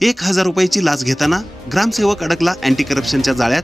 एक हजार रुपयाची लाच घेताना ग्रामसेवक अडकला अँटी करप्शनच्या जाळ्यात.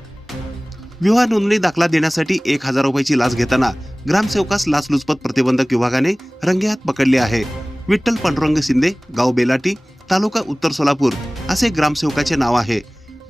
विवाह नोंदणी दाखला देण्यासाठी एक हजार रुपयाची लाच घेताना ग्रामसेवकास लाचलुचपत प्रतिबंधक विभागाने रंगेहात पकडले आहे. विठ्ठल पांडुरंग शिंदे गाव बेलाटी तालुका उत्तर सोलापूर असे ग्रामसेवकाचे नाव आहे.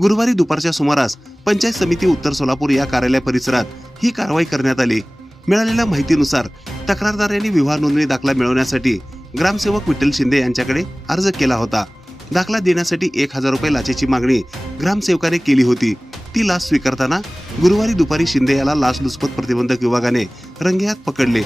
गुरुवारी दुपारच्या सुमारास पंचायत समिती उत्तर सोलापूर या कार्यालय परिसरात ही कारवाई करण्यात आली. मिळालेल्या माहितीनुसार तक्रारदार यांनी विवाह नोंदणी दाखला मिळवण्यासाठी ग्रामसेवक विठ्ठल शिंदे यांच्याकडे अर्ज केला होता. दाखला देण्यासाठी एक हजार रुपये लाचेची मागणी ग्रामसेवकाने केली होती. ती लाच स्वीकारताना गुरुवारी दुपारी शिंदे याला लाचलुचपत प्रतिबंधक विभागाने रंगेहात पकडले.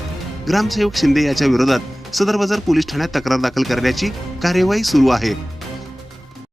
ग्रामसेवक शिंदे याच्या विरोधात सदर बाजार पोलीस ठाण्यात तक्रार दाखल करण्याची कार्यवाही सुरू आहे.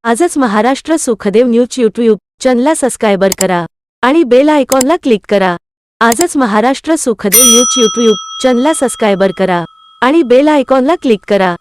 आजच महाराष्ट्र सुखदेव न्यूज यूट्यूब चॅनलला सबस्क्राईबर करा आणि बेल आयकॉनला क्लिक करा. आजच महाराष्ट्र सुखदेव न्यूज यूट्यूब चॅनलला सबस्क्राईबर करा आणि बेल आयकॉनला क्लिक करा.